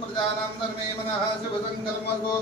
प्रजानां धर्मे मनः शिवसङ्कल्मसो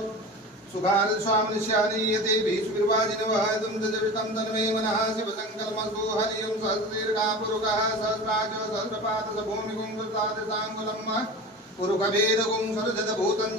सुखारस्वामनिष्यानीयते भीष्मिर्वाजिनवहदं दजवितं तन्मे मनः शिवसङ्कल्मसो हरिं सहस्रीर्कापुरुकः सहस्राज सहस्रपात स भूमिकुं कृतादृताङ्गुलम् पुरुखभेदकुं सरजतभूतं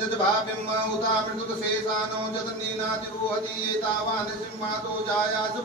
उतामृतुतशेषानो जतनीनातिरुहति एतावान् सिंहातो जायास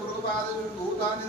भूतानि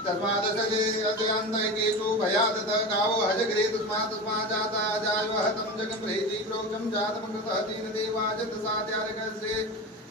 जायत तस्मादशजयन्तकेषु भयादत गावो हजगरे तस्मात् तस्मात् जाता अजायो हतं जगम्रेति प्रोक्षं जातमकृतः दीनदेवाजत साध्यारकस्य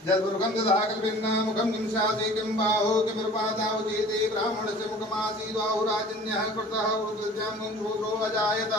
जद्मुखं तथा कल्पिन्न मुखं किं किं बाहो किमिरुपादावचेते ब्राह्मणस्य मुखमासीद्वाहुराजन्यः कृतः वृद्ध्यां शूद्रो अजायत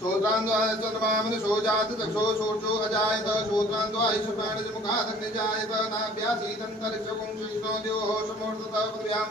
श्रोत्रान्द्वाचन्द्रमामनुषो जात चक्षो शोर्चो अजायत श्रोत्रान्द्वाहिषुप्राणज मुखादग्निजायत नाभ्यासीदन्तरिक्षपुंसो द्योः समूर्ततः पृथिव्यां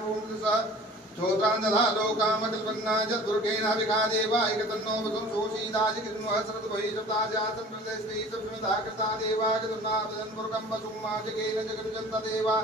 भूमिसः श्रोत्रान्दधा लोकामकल्पन्ना च दुर्गेण विखादेवायकतन्नो वसुं शोषीदाजिकृन्वः सरद्वै शब्दाजासन् प्रदेशे सप्तमिधा कृता देवागतुर्नाभदन् पुरुकं वसुं माजकेन जगरुजन्तदेवा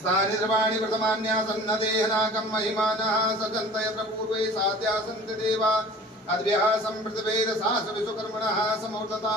स्थानि द्रवाणि प्रथमान्यासन्नदेहनाकं महिमानः सजन्त पूर्वे साध्यासन्ति देवा अद्भ्यः समूर्तता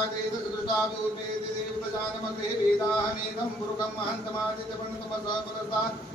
देवतजानमग्रे वेदाहमेदं पुरुकं महन्तमादित्यवर्णतमसः पुरस्तात्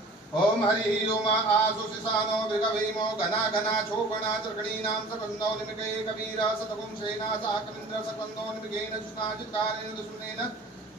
ओम हरि ओम आसु शिशानो विगभीमो घना घना छोपणा त्रिकणीनां सकन्दो निमिके कबीर सतपुं सेना साकमिन्द्र सकन्दो निमिकेन कृष्णाचित्कारेण दुष्मनेन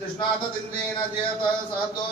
कृष्णातदिन्द्रेण जयत सहतो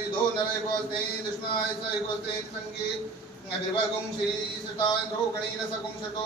युधो नरैकोस्ते कृष्णाय स एकोस्ते सङ्गे विभगुं श्रीसृतान्द्रो गणेन सकुं षटो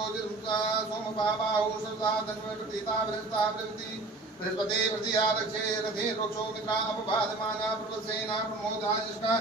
सोमपाबाहु सदा धन्वकृतिता बृहस्ता बृहति बृहस्पते प्रतिया रक्षे रथे रोक्षो मित्रा अपबाधमाना प्रवसेना प्रमोदाजिष्टा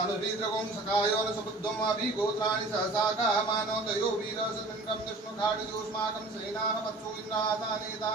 अनुवीद्रगुं सखायो न सुबुद्धम् अभिगोत्राणि सहसा गामानो दयो वीर सुमिन्द्रं सेनाः वत्सो इन्द्रासानेता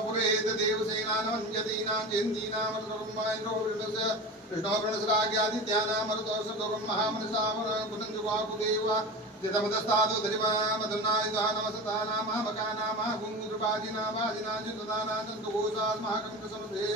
पुरेत देवसेनानमन्यतीनां जयन्तीनामरुम्बेन्द्रो वृणस्य कृष्णो प्रणसराज्ञादित्यानामरुदोषदोगं महामनसामरगुणञ्जुवाकुदेव जितमदस्तादु धरिमामधुनायुधा नमसतानामामकानामा गुङ्गुरुपादिना वादिना जुतदाना चन्दुघोषास्माकं च समुदे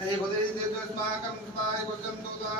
हे बुधेस्माकं कृताय कुर्जन्तुता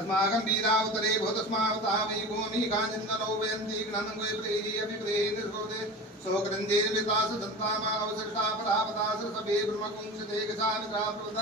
अस्माकं वीरावतरे भूतस्मावता वै भूमि काञ्चन्दनो वयन्ति ज्ञानं वै प्रेहि अपि प्रेहि निर्भोदे शोकरञ्जेन विकास दन्तामा अवसृष्टा परापदास सभे ब्रह्मकुंसते गजामित्राप्रवद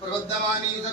प्रबद्धमानी स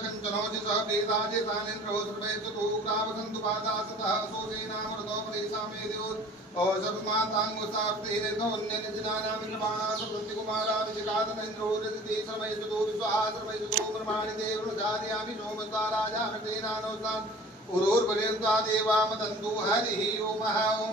सह वेदाजे तानेन्द्रो सर्वे चतु प्रावसन्तु पादासतः सोसेनामृतोपदेशा मे देवोत् ओषधुमाताङ्गुस्तार्तेनेन्दोन्यनिजनानामिन्द्रमाणासुप्रतिकुमाराभिषिकादनेन्द्रो रजते सर्वै चतु विश्वाः सर्वै चतु ब्रह्माणि देवृजार्यामि सोमस्ता राजा हृतेनानोस्तान् उरोर्पर्यन्ता देवा मदन्तु हरिः ओम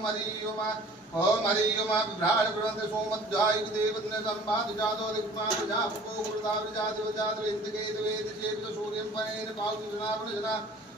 हरिः ओम ॐ हरिः ओम बिभ्राट ब्रवन्त सोमध्यायुदेवत्न सम्पादु जातो दिक्मा प्रजापको कृता प्रजादिवजातवेन्दके द्वेद चेपित सूर्यं पनेन पावतु जनावृजना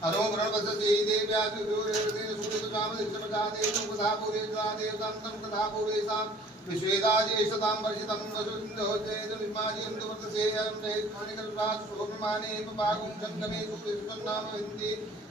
अनो गृणपस्य देव्यादिव्योरेवतेन सूर्यकामदिक्षप्रजादेवं कथा पूरेशा देवतां तं कथा पूरेशां विश्वेदाजेषतां वर्षितं वसुन्दोचेदमिमाजियन्तु वर्तसेयं वेत्मणिकल्पात् शोभमाने पागुं शङ्कमे सूर्यसुपन्नाम विन्ति चित्रदेवानामुदगानि चुर्मित्रस्य वृणशाग्नि ताद्यावान् अपराध्यावान् वियन्तरिक्षगुं भुवि आत्मा जगुवस आनेनाविस्ते सुते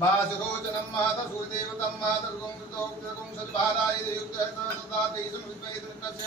भासरोचनं मात सूर्यदेवतं मात गुंकृतो सद्भाराय युक्त सदा तेषं विद्वैतं कस्य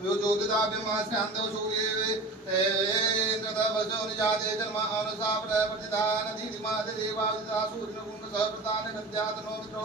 ജ്യോതിതാഭ്യമാശ്രാന്തവശൂര്യേന്ദ്രതപശോ നിജാതേ ജന്മാനുസാപ്രതിദാനധീതിമാതിരീവാദിതാസൂര്യഗുണസഹൃതാനഗത്യാതനോ മിത്രോ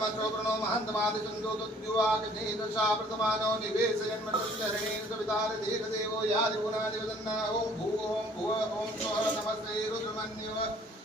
മന്ത്രോ പ്രണോ മഹന്തമാദിശം ജ്യോതിദ്യുവാഗ്നീതശാപ്രതമാനോ നിവേശയന്മരണീ സവിതാരധീരദേവോ യാദിഗുണാദിവദന്ന ഓം ഭൂ ഓം ഭുവ ഓം നമസ്തേ രുദ്രമന്യവ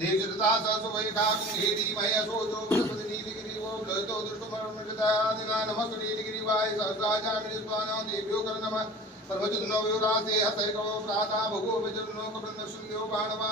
देवजता ससुवैखा कुङ्गेरी मयसो जो बृहस्पति नीतिगिरिवो लयतो दृष्टुमर्मृगदादिना नमस्तु नीतिगिरिवाय सहस्राजामिनिस्वानां देव्यो कर नमः सर्वजुनो विरासे हतैको प्राता भुगो विजनो कबृन्दशुल्यो बाणवा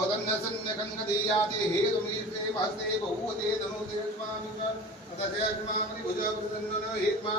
औदन्यसन्यकङ्गदीयाते हे तुमीर्ते महस्ते बहुवते धनुते स्वामी अतशेष्मामनि भुज प्रसन्ननो हेत्मा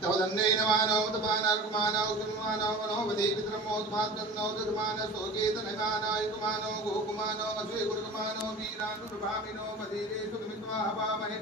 प्रणदूत उस्माने कुञ्जे तमादशुं सल्सल्सल्यानां मुखानशुमनो सुमना भवनो ताजादिस्मे माभ्यां तते नमः बाहुभ्यां तव दन्ने नमानो तमानार्कुमानो सुन्मानो मनोपति पितरमोद्भाद्रन्नो दधमानो सोकेत नैमानाय कुमानो गोकुमानो अश्वे गुरुकुमानो वीरानुप्रभामिनो मदीरे सुखमित्वा हवामहे।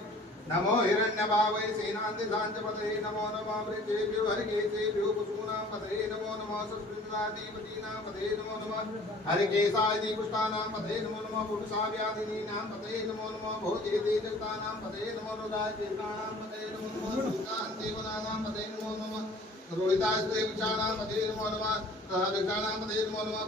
नमो हिरण्यभावै सेनान्ति साञ्चपतये नमो नमः वृक्षेभ्यो हरिकेशेभ्यो कुसूनां पतये नमो नमः सुस्मृताधिपतीनां पतये नमो नमः हरिकेशादि पुष्टानां पतये नमो नमः पुरुषाव्याधिनीनां पतये नमो नमः भोजेते जगतानां पतये नमो रोगाय चेतानां पतये नमो नमः सुतान्तेवनानां पतये नमो नमः रोहितास्ते विचानां पतये नमो नमः सहदक्षाणां पतये नमो नमः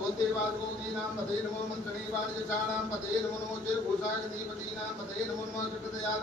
भूतेवासगोदीनां पतये नमो शनिवाणिजानां पतये नमो नमः चिरभूषागदीपतीनां पतये नमो नमः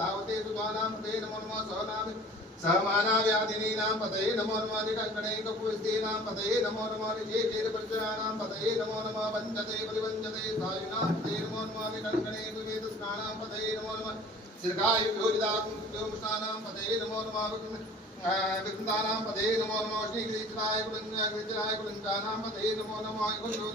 धावते सुतानां पतये नमो नमः सहनामि सहमानाव्याधिनीनां पतये नमो नमः निकङ्कणैकपुस्तीनां पतये नमो नमः निजेकेरपरिचराणां पतये नमो नमः वञ्चते बलिवञ्चते सायुनां पतये नमो नमः निकङ्कणैकवेदस्नानां पतये नमो नमः शिर्घायुभ्योजिदाकुंस्तानां पतये नमो नमः विकृतानां पदे नमो नमो श्रीकृष्णाय कुलिङ्गाय कुलिङ्गानां पदे नमो नमः कुलो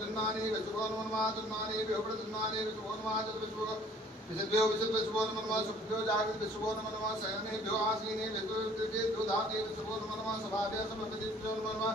दुन्नानि नमो नमः दुन्नानि विभ्र दुन्नानि नमः विश्वो विशद्भ्यो विशद् विश्वो नमो नमः सुभ्यो जागृत विश्वो नमो नमः शयनेभ्यो आसीने विश्वो धाते नमो नमः सभाभ्य समपति नमो नमः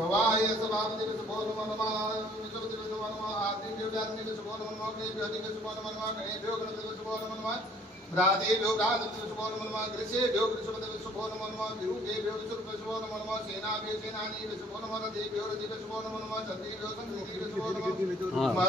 भवाय सभापति विश्वो नमो नमः विश्वपति विश्वो नमः आदिभ्यो जातने विश्वो नमो नमः गणेभ्यो अधि विश्वो नमो नमः गणेभ्यो गणपति विश्वो नमो नमः भ्रातेभ्यो भ्रातृ विश्वो नमो नमः गृहपति विश्वो नमो नमः विरूपेभ्यो विश्वो नमो नमः सेनाभ्यो सेनानी विश्वो नमो नमः रति विश्वो नमो नमः चन्द्रेभ्यो चन्द्री विश्वो नमः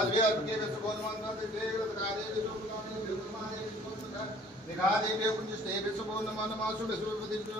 नमः नन्ददेवकारे विश्वो नमः विष्णुमाय विश्वो नमः निघादेभ्यो पुञ्जस्ते विश्वो नमो नमः विश्वो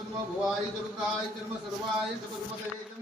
नमः भुवाय च रुद्राय च नमः सर्वाय च पशुपतये च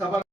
नमः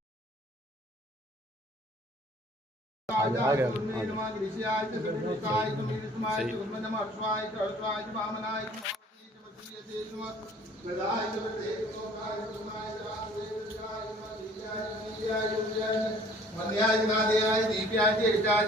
मन्याय दीप्याय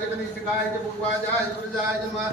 कनिष्ठकाय च पूर्वाजाय सुरजाय नमः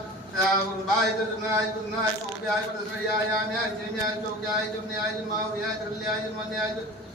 बाय च नाय नाय सोप्याय प्रसयाय न्याय चौक्याय च न्याय माव्याय कल्याय च मन्याय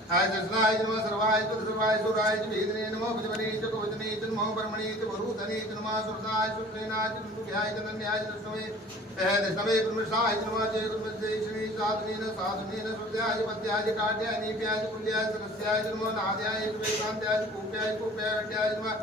च आय जसनाय नमः सर्वाय च सर्वाय सुराय च वेदने नमः भजवने च कवचने च नमः परमणे च वरुधने च नमः सुरदाय सुप्रेनाय च दुर्गाय च नन्याय च दशमे दशमे ब्रह्मशाय च नमः जय ब्रह्मजय श्री साधनेन साधनेन सुरदाय पद्याय काट्याय नीप्याय पुण्याय सरस्याय च नमः नाद्याय च वेदान्त्याय च कूप्याय कूप्याय च नमः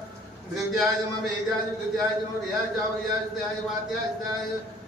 दिव्याय नमः वेद्याय च दिव्याय च नमः रियाय च आवयाय च त्याय वाद्याय च त्याय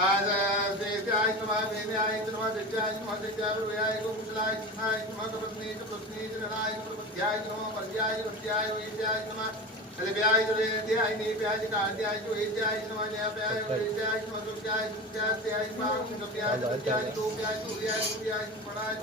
आदेत्याय नमः वेद्याय नमः विद्याय नमः विद्याय प्रभयाय कुशलाय कृष्णाय नमः कपत्नी च प्रश्नी च रणा प्रपत्याय नमः पर्याय वन्द्याय वेद्याय नमः कलव्याय च वेद्याय नीप्याय च काद्याय च वेद्याय नमः न्याप्याय वेद्याय नमः दुर्गाय दुर्गास्याय नमः कुन्दव्याय च विद्याय तोप्याय सूर्याय सूर्याय पणाय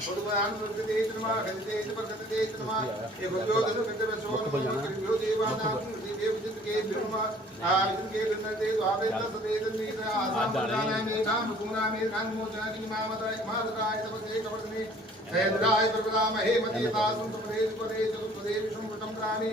प्रसदाय च भगवान प्रकृते च नमः गणिते च प्रकृते च नमः ये भव्यो दनु विद्य सोन भव्यो देवानां दिव्य विजित के ब्रह्म आ विजित के ब्रह्म ते द्वावे तसते तन्नीत आसामदानाय मेघां गुणा मेघां मोचनानि मामदाय मादराय तपसे कवर्तने हेन्द्राय प्रपदामहे मतीतासं सुपदे सुपदे चतुपदे विष्णु वृतं प्राणे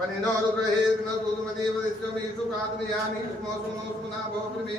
अस्मिन् सातमायाते शिवशिवा शिवा वेगदे शिवा वेगदे त्र्यनो मृड जीवते पनिनो रुग्रहे न गुरुमदेव विश्वमेषु प्रार्थयामि स्मो सुनो सुना भो प्रमे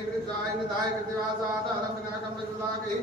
निधाय कृतिवासात अरम्भनाकं विकृताकै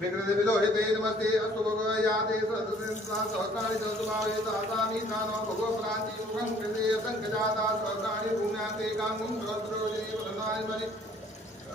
विकृत विलोहिते नमस्ते अस्तु भगवयाते सदसंसा सहकारि सदभावे सातामि दानो भगव प्रान्ति युगं कृते संकजाता सहकारि भूम्याते काङ्गुं सहस्रोजने प्रधानाय मणि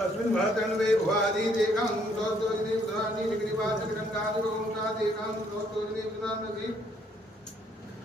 अस्मिन् भरतन्वे भुवादि गङ्गादि प्रधानमसि ते कांग सहस्रोजने बुधारिये भूतानाम अधिपति लोकका ते कांग सहस्रोजने बुधाने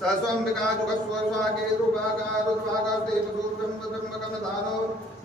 सस्वम्बिका जुगस्वस्वागे रुभागा रुद्रभागास्ते मधुर्गं ब्रह्मकमधानो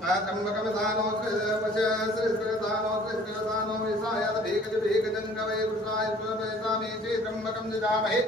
ब्रह्मकमधानो श्रीस्कृतानो श्रीस्कृतानो विसायत भेकज भेकजङ्गवे वृषाय स्वमेषामे चे त्र्यम्बकं जजामहे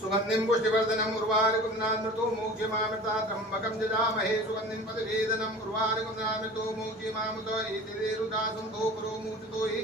सुगन्धिं पुष्टिवर्धनम् उर्वारुकुन्दामृतो मोक्ष्यमामृता त्र्यम्बकं जजामहे सुगन्धिं पतिवेदनम् उर्वारुकुन्दामृतो मोक्ष्यमामृत इति रेरुदासन्तो पुरो मूर्तितो हि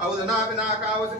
औदना विनाकावस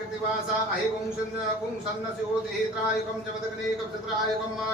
अहि पुंसन्न पुंसन्नसि ओदिहि त्रायुकं च वदग्नेकं चित्रायुकं मा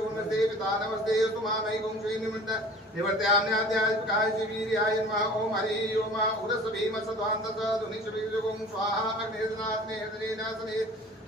उन्नते पिता नमस्ते अस्तु मामयि पुंसै निमित्त निवर्त्याम्याद्याय प्रकाश वीर्याय नमः ॐ हरिः ओम उदस भीम सद्वान्तस धुनिशवीर्यगुं स्वाहा अग्नेदनात्मे हृदयेन सने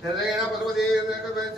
हृदयेन पद्मदे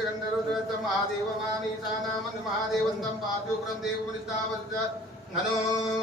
गन्धरुद्रतं महादेवमानीशानामन् महादेवन्तं पार्थुपुरं देवमनिष्ठावश्च ननो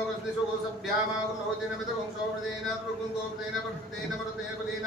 कृष्णशो सभ्यामाकुलोचन मितवंशोवृतेन प्रकुन्दोवृतेन प्रकृतेन, मरुतेन बलेन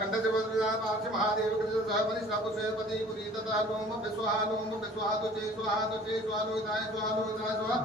कण्ठस्य वज्रदा पार्श्व महादेव कृष्ण सह मनिष्ठापुषपति पुरी तथा लोम विस्वाहा लोम विस्वाहा तुचे स्वाहा तुचे स्वालोहिताय स्वालोहिताय स्वाहा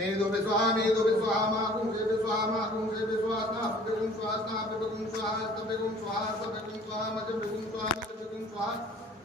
मेदो विस्वाहा मेदो विस्वाहा माकुं से विस्वाहा माकुं से विगुं स्वाहा स्नाप विगुं स्वाहा विगुं स्वाहा विगुं स्वाहा विगुं स्वाहा विगुं स्वाहा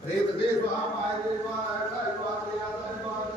प्रेत दे स्वाहा माय दे स्वाहा ऐसा स्वाहा दे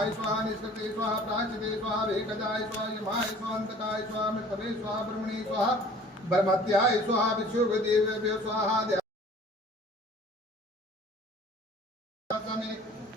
स्वाहा धर्माय स्वाहा निष्कृते स्वाहा प्राचिते स्वाहा वेकजाय स्वाहा यमाय स्वान्तकाय स्वाहा मृतवे स्वाहा, ब्रह्मणे स्वाहा, ब्रह्मत्याय स्वाहा विश्वदेवेभ्यो स्वाहा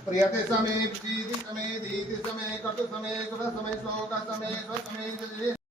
प्रियते समय प्रीति समय धीति समय कटु समय सुर समय शोक समय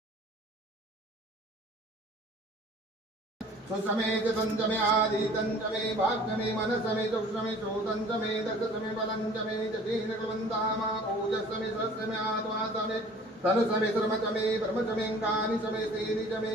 स्वसमय च सुसमेत तंजमे आदि, तंजमे भाग्यमे मनसमे चौषमे चौतंजमे दशमे बलंजमे जतीन कुलवंतामा ओजसमे स्वसमे आत्मासमे तनुसमे श्रमचमे ब्रह्मचमेङ्गानि चमे सेनि चमे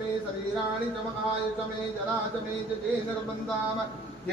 मे शरीराणि च ज्येष्ठञ्चमदवत्यञ्चमे मन्युसमे भामसमे भत्समे जयमाचमे महिमाचमे परिमाचमे प्रतिमाचमे प्रतिमाचमे राजिमाचमे क्रीडाचमे मोदसमे जातसमे जस्मानचमे कुलवन्ताम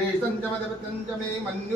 कुलवन्ताम सतमे जजेन वन्दाम मूर्ख समय निर्ता चमे पय समय रस चमे कृतं च मधु चमे च कृति चमे विष्टि चमे जयतं च मधुरं चमे जति निरुबन्धा राय समे समे पुष्टं चमे पुष्टिं चमे विभुं चमे प्रभुं चमे पूर्णं चमे पूर्णं चमे गुह्यं चमे चितं चमे चतु चमे जये निरुबन्धा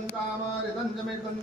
विदं च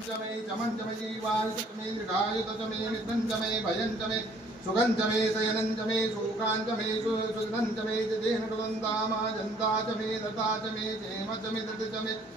मे वेदं च मे भूतं च मे भविष्यं च मे सुखं च मे सुपदं च मे रिदं च मे रति च मे कीर्ति च मे कीर्ति च मे रति च मे सुमति च मे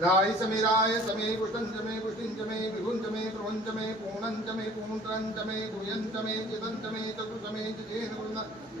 निवारा च मे गोधूमा च मे मसूरा च मे जये निर्बन्धा अस्मा च मे मृतिका च मे प्रिय च मे कृता च मे कृष्णा मे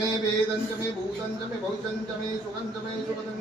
मनिर्मृतनिरं च मे श्यामं च मे लोहं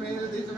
मे सीतं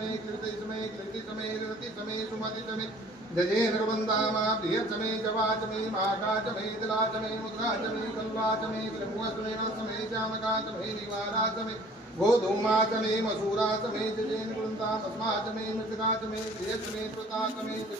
च मे कपुं च मे जये निर्बन्धामा अग्निसमापच मे विरुद्ध मे पदे मे कृत्या च मे कृत्या च त्वष्टा च मन्द्र मे मर्द च मन्द्र च मे विषय देवान्द्र च मे जयेन्द्र वृन्दा पृथ्वी च मन्द्र च मे दृष्ट च मन्द्र च मे देव च मन्द्र च मे जिन्मा च मन्द्र च मे रत्नानि च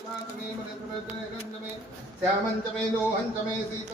मन्द्र च मे निज च मन्द्र च मे जयेन्द्र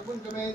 वृन्दाम पुंसु च मे रश्मि च मे च मे अधिपति च मे उपागुंसु च मे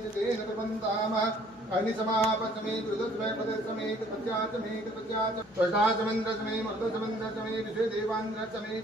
इन्द्रियाम च मे च मे महेन्द्रावरण च मे अग्नि मे प्रस्थान च मे शुक्रं च मे च मे आग्नि च मे वैसुदेव च मे ध्रुव च मे वैशान च मे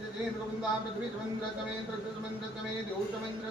ऐन्द्राग्न समे महावैदेव समे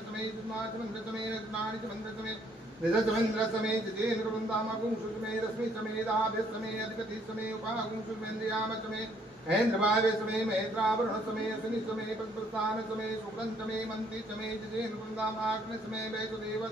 मार्ति समे निखिलेश समे साग्नि समे सात्व समे पार्थिव समे हरियोजन समे जयनोदा समे जन्मा समे भागिनी समे द्रोणकुलस समे ग्रावण समे अधिपति पुद्धन समे आदिवलन समे वृद्धि समे वेदांज वृद्धि समे वृद्धन समे स्वाकार समे जैन गुणाग्नि समतम समे कर्म समे सूर्य समे समे समे पृथ्वी समे दिति समे दिति समे ओम लेव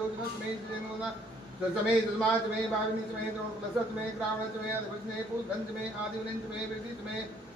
सकल समे जैन गुणदन समे दन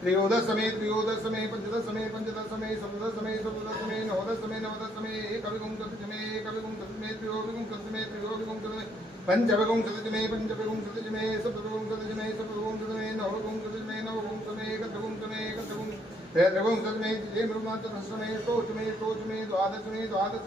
त्रयोदश में त्रयोदश में पंचदश में पंचदश में सप्तदश में सप्तदश में नवदश में नवदश में एकविगुं सत्य में एकविगुं सत्य में त्रयोविगुं सत्य में त्रयोविगुं सत्य में पंचविगुं सत्य में पंचविगुं सत्य में सप्तविगुं सत्य में सप्तविगुं सत्य में नवविगुं सत्य में नवविगुं सत्य में एकविगुं सत्य में एकविगुं त्रैविगुं सत्य में जे मृगमात्र में टोच में टोच में द्वादश में द्वादश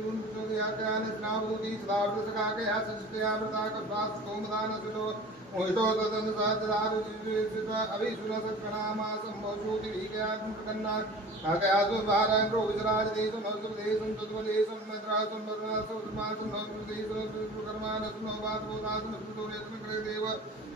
ओं पूर्वसुयाज्ञान स्नाभूति सदावृतसकाकया सचितया वृता कस्मात् स्तोमदानसुतो मोहितो तदन साधदारुचित अभिसुन सत्प्रणामा सम्भवशोति विज्ञानं प्रकन्ना काकयासु भारं प्रोविसराज देशं हर्षदेशं तद्वदेशं मद्रासं वरुणासं नोदेशं कर्मानसं नोवात्मोदासं सुतोरेशं कृदेव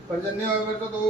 पर्जन्य वर्ततो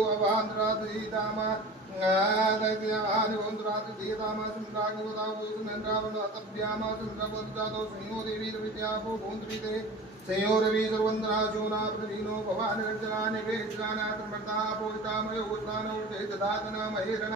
ஆதிவோந்துராது சீதாமாசுராகுவதாபூது நன்றாவது அத்தபியாமாசுரபோதுராதோ சயோதேவீத வித்யாபோ பூந்துவிதே சயோரவீதர்வந்தராஜூனா பிரவீனோ பவானர்ஜனா நிவேஜனாநாதிமர்தாபோதாமயோதானோ